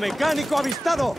¡Mecánico avistado!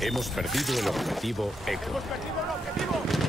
Hemos perdido el objetivo Echo.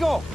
¡Tanque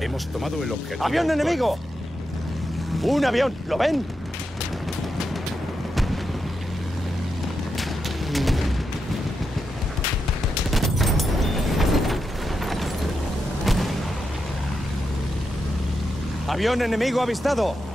Hemos tomado el objetivo. ¡Avión enemigo! ¡Un avión! ¿Lo ven? ¡Avión enemigo avistado!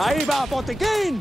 ¡Ahí va, botiquín!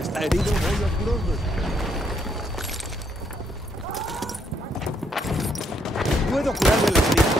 Está herido, voy a curarle. Puedo curarle las heridas.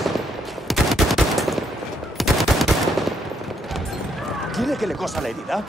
¿Quiere que le cosa la herida?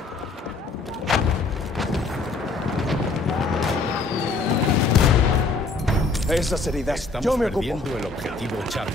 Esas heridas, Estamos yo me ocupo. perdiendo el objetivo Charlie.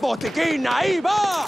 ¡Botiquín, ahí va!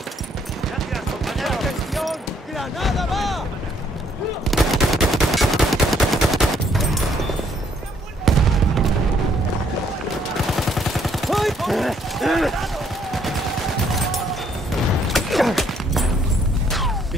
¡Ay!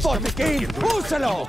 ¡Botiquín, úsalo!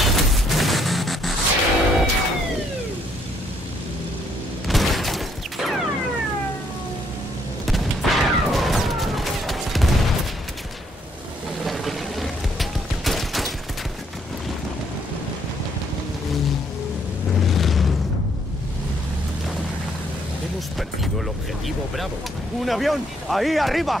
Hemos perdido el objetivo Bravo. ¡Un avión! ¡Ahí arriba!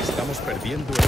Estamos perdiendo el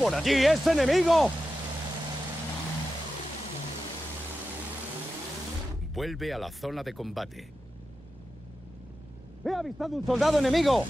¡Por allí es enemigo! Vuelve a la zona de combate. ¡He avistado un soldado enemigo!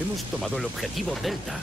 Hemos tomado el objetivo Delta.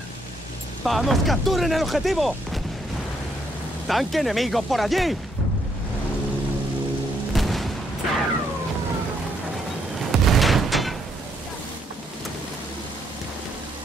¡Vamos, capturen el objetivo! ¡Tanque enemigo por allí!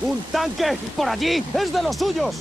¡Un tanque por allí! ¡Es de los suyos!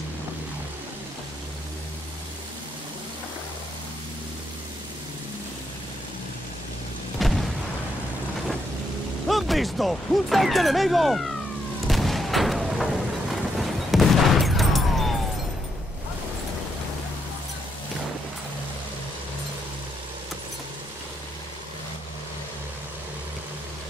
¿Han visto? ¡Un tanque enemigo!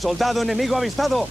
¡Soldado enemigo avistado!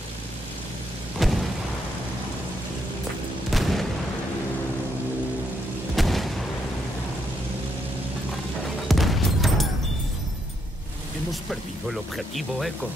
Hemos perdido el objetivo Eco.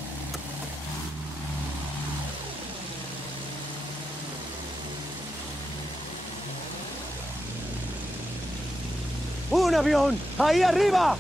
¡Un avión! ¡Ahí arriba!